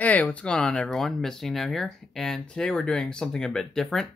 Hey, what's going on everyone? MissingNo here, and today we're doing something a bit different.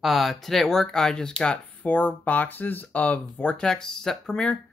Uh, today at work I just got four boxes of Vortex Set Premier,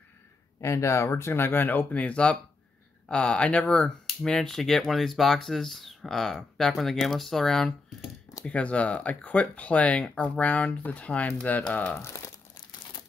and uh, we're just going to go ahead and open these up. Uh, I never managed to get one of these boxes uh, back when the game was still around, because uh, I quit playing around the time that uh,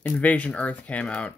Invasion Earth came out.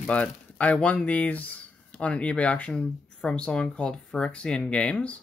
But I won these on an eBay auction from someone called Phyrexian Games.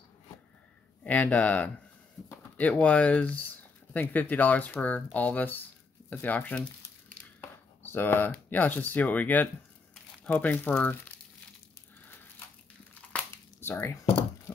And uh, it was, I think, $50 for all of this at the auction. So, uh, yeah, let's just see what we get. Hoping for, sorry,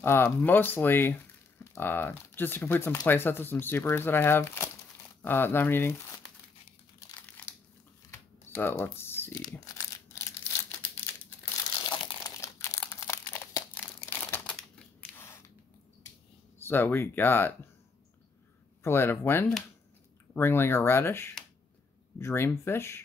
uh, mostly uh, just to complete some playsets of some supers that I have uh, that I'm needing. So, let's see. So we got Perlite of Wind, Ringlinger Radish, Dreamfish,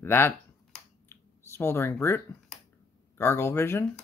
that, Smoldering Brute, Gargle Vision,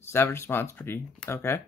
Savage Spawn's pretty okay,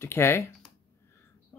Decay,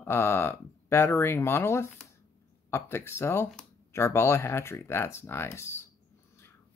uh, Battering Monolith, Optic Cell, Jarbala Hatchery, that's nice,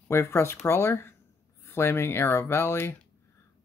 Wave Crust Crawler, Flaming Arrow Valley,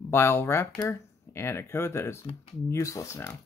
Bile Raptor, and a code that is useless now.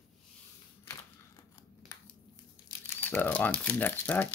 So on to the next pack.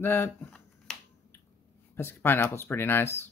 That pesky pineapple is pretty nice.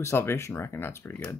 Ooh, Salvation Reckon, that's pretty good.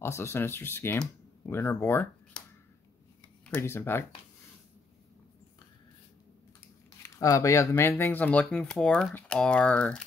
Also Sinister Scheme, Lunar Boar. Pretty decent pack. Uh, but yeah, the main things I'm looking for are,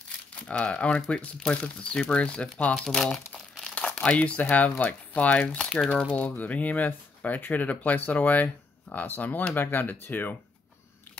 uh, I want to complete some playsets of supers if possible. I used to have like five Scared Orbital of the Behemoth, but I traded a playset away. Uh, so I'm only back down to two.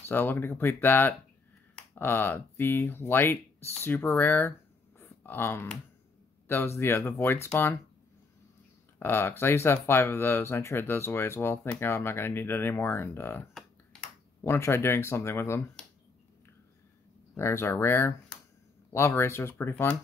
So looking to complete that. Uh, the light super rare, um, that was the uh, the void spawn. Because uh, I used to have five of those. I traded those away as well, thinking oh, I'm not going to need it anymore, and uh, want to try doing something with them. There's our rare. Lava Racer is pretty fun.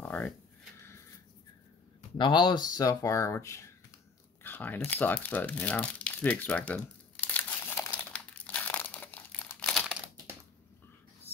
Alright. No holos so far, which kind of sucks, but, you know, to be expected.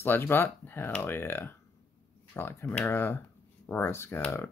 Sledgebot? Hell yeah. Prowling Chimera, Aurora Scout.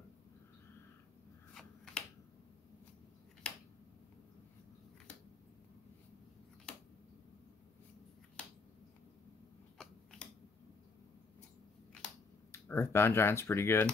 Earthbound Giant's pretty good.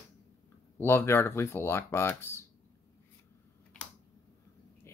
Love the Art of Lethal Lockbox.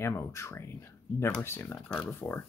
Ammo Train. Never seen that card before.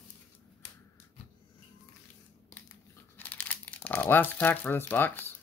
Uh, last pack for this box.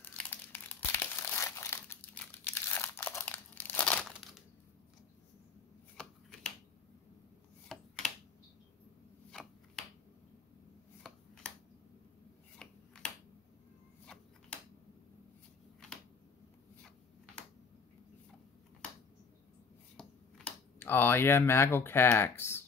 Oh yeah, Magocax.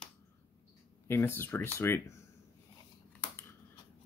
I think this is pretty sweet.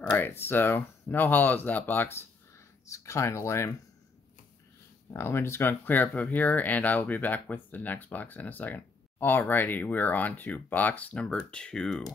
Alright, so no holos that box. It's kind of lame. Now, let me just go and clear up over here, and I will be back with the next box in a second. Alrighty, we are on to box number two.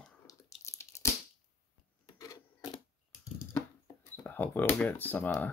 So hopefully we'll get some uh,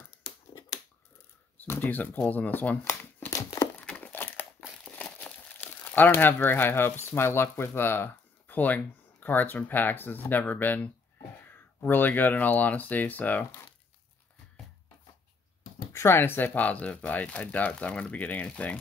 some decent pulls in this one. I don't have very high hopes. My luck with uh, pulling cards from packs has never been really good in all honesty, so I'm trying to stay positive, but I, I doubt that I'm going to be getting anything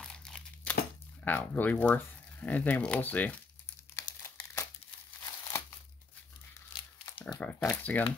out really worth anything, but we'll see. There are five packs again.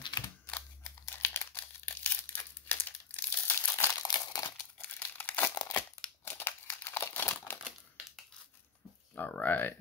All right.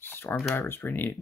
Storm Driver is pretty neat.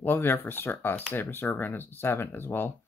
Love the art for uh, Saber Servant Savant as well.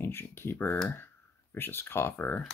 Ancient Keeper, Vicious Coffer,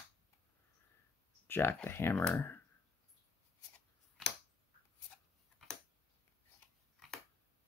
Jack the Hammer,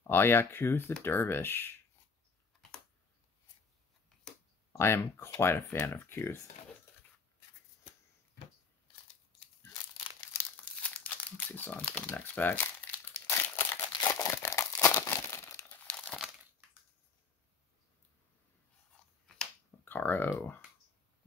Oh yeah, Kuth the Dervish. I am quite a fan of Kuth. Let's see, so on to the next pack. Caro,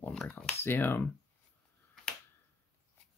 Lumber Coliseum.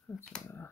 That's a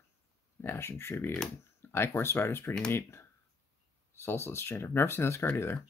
Nash and Tribute. Ichor Spider's pretty neat. Solstice Change. I've never seen this card either.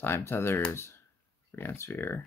Time Tethers, Freon Sphere,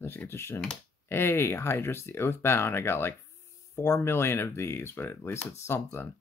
Mythic Edition. Hey, Hydrus the Oathbound. I got like 4 million of these, but at least it's something.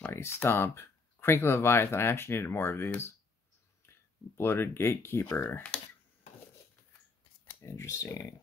Mighty Stomp. Crinkle Leviathan. I actually needed more of these. Bloated Gatekeeper. Interesting.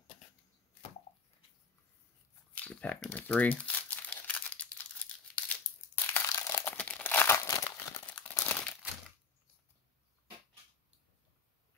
Pack number three.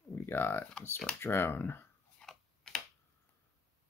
We got Stork Drone.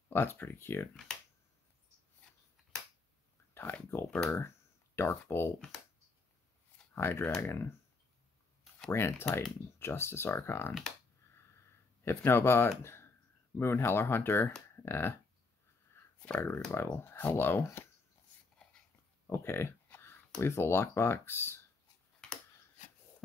Well, that's pretty cute. Tide Gulper, Dark Bolt, High Dragon, Granite Titan, Justice Archon, Hypnobot, Moon Howler Hunter, eh, Rider Revival. Hello. Okay. Lethal Lockbox.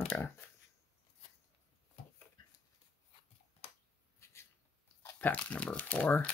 Okay. Pack number four.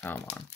Come on.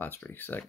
That's pretty sick.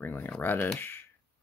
Ringling a Radish,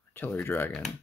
Artillery Dragon,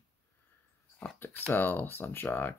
Optic Cell, Sunshock,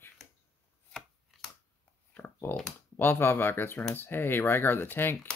Dark Bolt, Wildfire Valkyrie, that's nice. Hey, Rygar the Tank.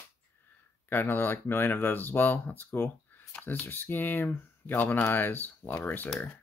Got another like million of those as well. That's cool. Sinister Scheme, Galvanize, Lava Racer.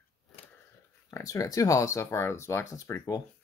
Alright, so we got two holos so far out of this box. That's pretty cool.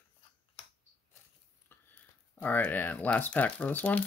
Alright, and last pack for this one.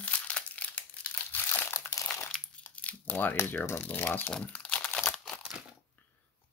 A lot easier open up than the last one.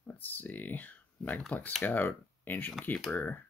Let's see. Megaplex Scout, Ancient Keeper,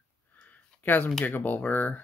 Chasm Gigabulver,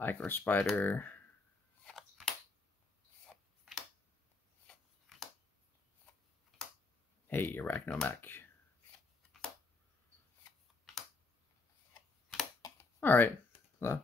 Ichor Spider, Hey, Arachnomech. Alright, so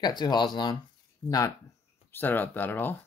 got two halls on. Not upset about that at all.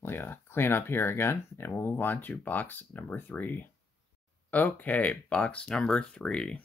We'll uh, clean up here again, and we'll move on to box number three. Okay, box number three.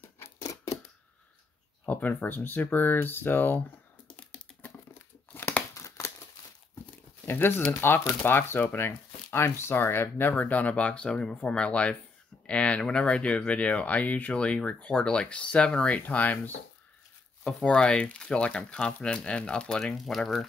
Hoping for some supers still. If this is an awkward box opening, I'm sorry, I've never done a box opening before in my life, and whenever I do a video, I usually record like seven or eight times before I feel like I'm confident in uploading whatever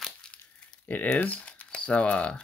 it is. So, uh,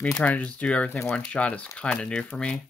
me trying to just do everything one shot is kind of new for me.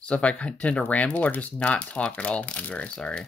So if I tend to ramble or just not talk at all, I'm very sorry.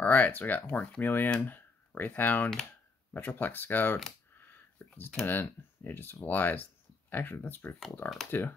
Alright, so we got Horn Chameleon, Wraithhound, Metroplex Scout, Lieutenant, Aegis of Lies. Actually, that's pretty cool art too.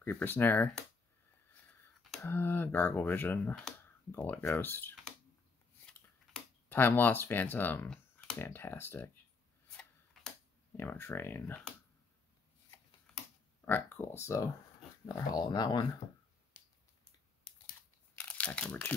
Creeper Snare, uh, Gargle Vision, Gullet Ghost, Time Lost Phantom, fantastic. Ammo Train. Alright, cool. So, another haul on that one. Pack number two.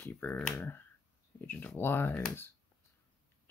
Keeper, Agent of Lies,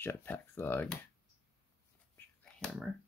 Jetpack Thug, Hammer.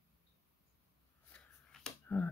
Ah.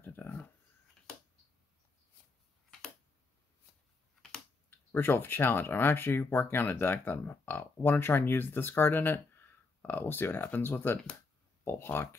Ritual of Challenge. I'm actually working on a deck that I uh, want to try and use this card in it. Uh, we'll see what happens with it. Bolthawk,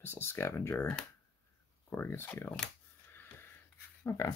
Pistol Scavenger, Gorgas Guild. Okay.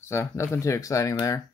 So, nothing too exciting there.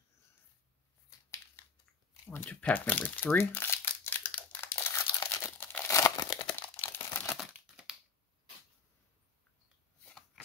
On to pack number three.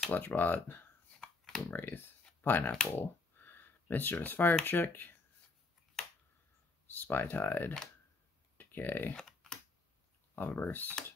Sledgebot, Boomwraith, Pineapple, Mischievous Fire Chick, Spy Tide, Decay, Lava Burst.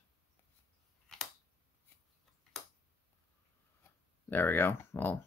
There we go. Well,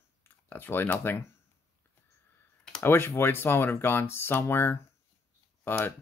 that's really nothing. I wish Void Spawn would have gone somewhere, but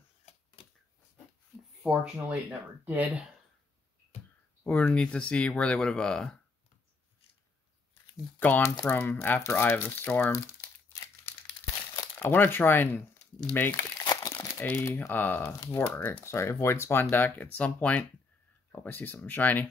fortunately it never did. We need to see where they would have uh, gone from after Eye of the Storm. I want to try and make a uh, sorry, a Void Spawn deck at some point. Hope I see something shiny. If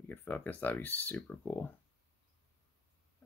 we could focus, that'd be super cool.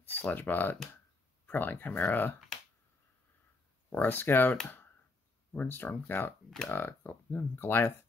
Sledgebot, Prowling Chimera, Aura Scout, Windstorm Scout, uh, Goliath,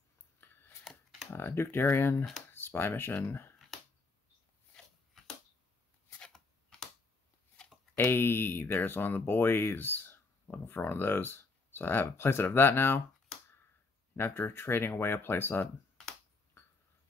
uh, Duke Darien, Spy Mission. Hey, there's one of the boys. Looking for one of those. So I have a playset of that now. And after trading away a playset.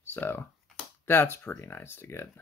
So that's pretty nice to get.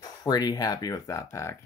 Pretty happy with that pack.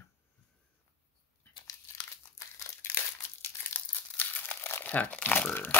Pack number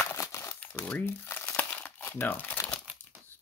three. No.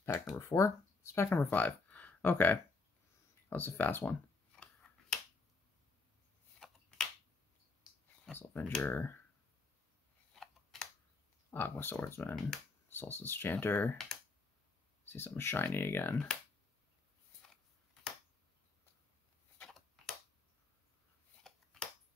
Pack number four. It's pack number five. Okay. That was a fast one. Muscle Avenger. Aqua Swordsman. Solstice Chanter. See something shiny again.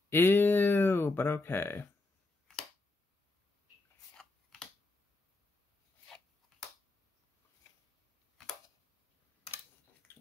Ew, but okay.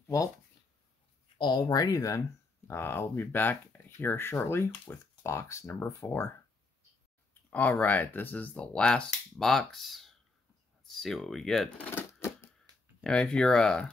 Well, alrighty then. Uh, I'll be back here shortly with box number four. Alright, this is the last box. Let's see what we get. Anyway, if you're uh,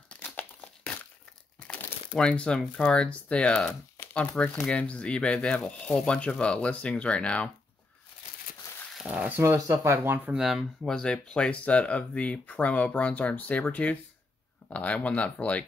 wanting some cards, they uh, on Prediction Games is eBay. They have a whole bunch of uh, listings right now. Uh, some other stuff I'd want from them was a playset of the promo Bronze Arm Sabretooth. Uh, I won that for like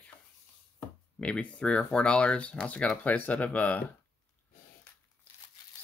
maybe three or four dollars. I also got a playset of uh,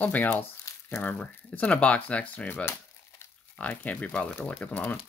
something else. Can't remember. It's in a box next to me, but I can't be bothered to look at the moment.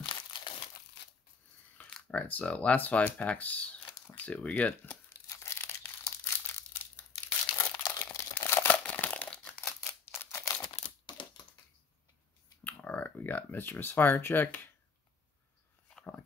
Alright, so last five packs. Let's see what we get. Alright, we got Mischievous Fire Prowling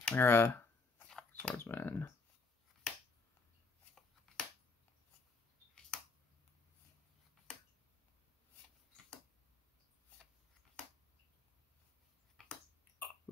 Chimera, Swordsman,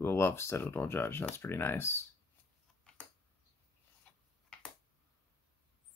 we love Citadel Judge. That's pretty nice.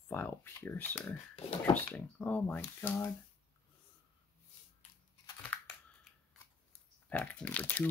File Piercer. Interesting. Oh my god. Pack number two.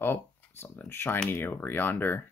Oh, something shiny over yonder.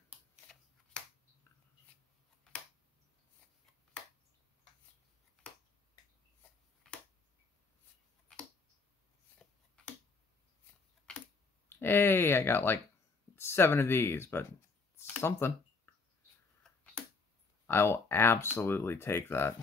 Hey, I got like seven of these, but something. I will absolutely take that.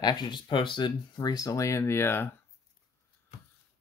I actually just posted recently in the uh,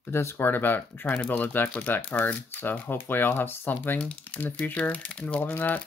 the Discord about trying to build a deck with that card, so hopefully I'll have something in the future involving that,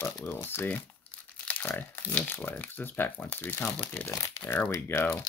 but we will see. Try this way, because this pack wants to be complicated. There we go.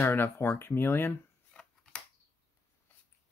Never enough Horn Chameleon.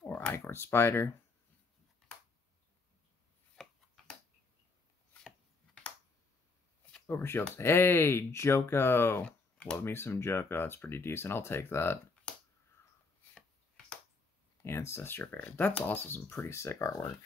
Or Ichor Spider. Overshields. Hey, Joko. Love me some Joko. That's pretty decent. I'll take that. Ancestor Bear. That's also some pretty sick artwork.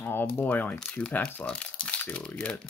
Oh boy, only two packs left. Let's see what we get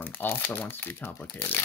one also wants to be complicated.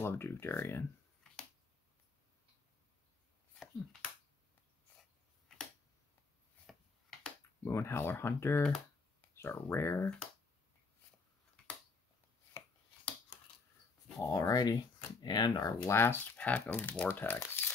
Love Duke Darien. Hmm. Moon Howler Hunter. is our rare. Alrighty and our last pack of Vortex.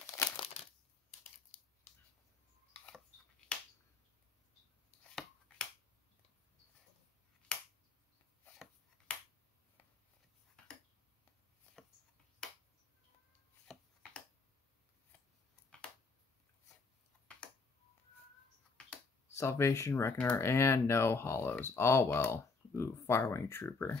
Salvation Reckoner, and no holos. All well. Ooh, Firewing Trooper.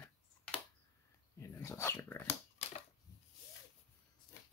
And Ancestor Rare.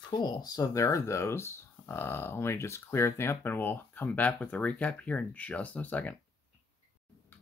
Cool. So there are those. Uh, let me just clear everything up and we'll come back with a recap here in just a second.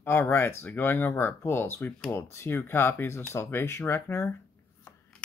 Alright, so going over our pulls, we pulled two copies of Salvation Reckoner.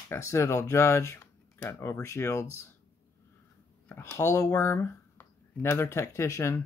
Got Citadel Judge, got Overshields, got Hollow Worm, Nether Tactician,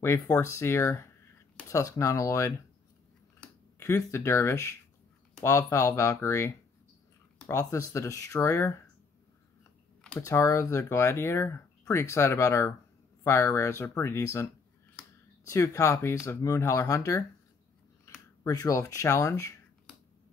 Wave Force Seer, Tusk Nonoloid, Kuth the Dervish, Wildfowl Valkyrie, Rothus the Destroyer, Quitaro the Gladiator. Pretty excited about our fire rares, they're pretty decent. Two copies of Moonhowler Hunter, Ritual of Challenge,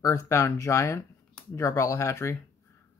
Earthbound Giant, Jarbala Hatchery.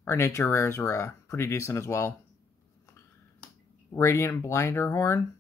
Our nature rares were uh, pretty decent as well. Radiant Blinderhorn,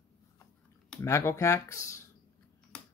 Magocax,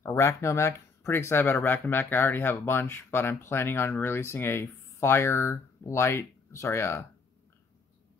Arachnomech. Pretty excited about Arachnomech. I already have a bunch, but I'm planning on releasing a fire light. Sorry, uh,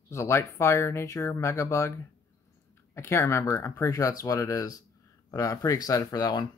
there's a light fire nature mega bug. I can't remember. I'm pretty sure that's what it is, but uh, I'm pretty excited for that one.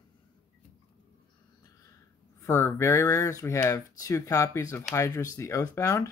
For very rares, we have two copies of Hydrus the Oathbound,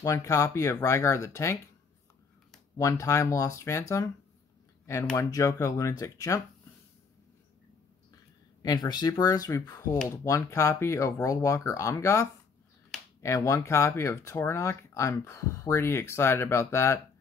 one copy of Rygar the Tank, one Time Lost Phantom, and one Joko Lunatic Jump. And for supers, we pulled one copy of Worldwalker Omgoth and one copy of Toranok. I'm pretty excited about that.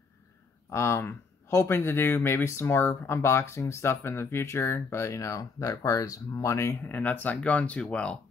Um, hoping to do maybe some more unboxing stuff in the future, but you know, that requires money and that's not going too well.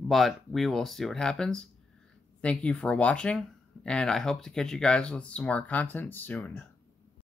But we will see what happens. Thank you for watching, and I hope to catch you guys with some more content soon.